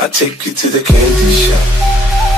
I take you to the candy shop.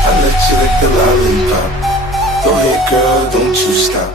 I let you lick the lollipop. Go ahead, girl, don't you stop.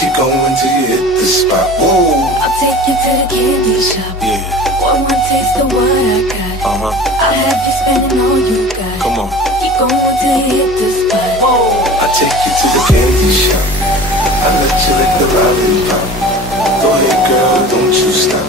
Keep going till you hit the spot. Whoa, I'll take you to the candy shop. yeah, One more taste of what I got. uh huh. I'll have you spending all you got. Come on. Keep going till you hit the spot. I take you to the candy shop. I let you lick the lollipop. Go ahead, girl, don't you stop.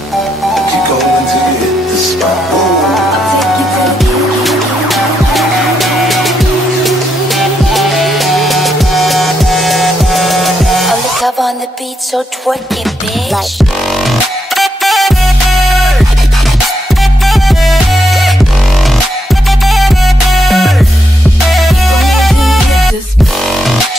Keep going till you hit the spot. On the beat, so twerk it, bitch. shop.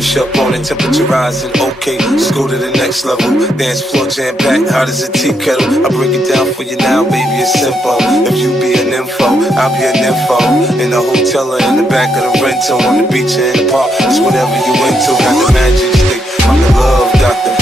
Push up on it? Temperature rising, okay. Let's go to the next level. Dance floor jam packed, hot as a tea kettle. I break it down for you now, baby. It's simple. If you be an info, I'll be an info. In the hotel or in the back of the rental, on the beach or in the park, it's whatever you into. Got the magic stick, I'm the love doctor.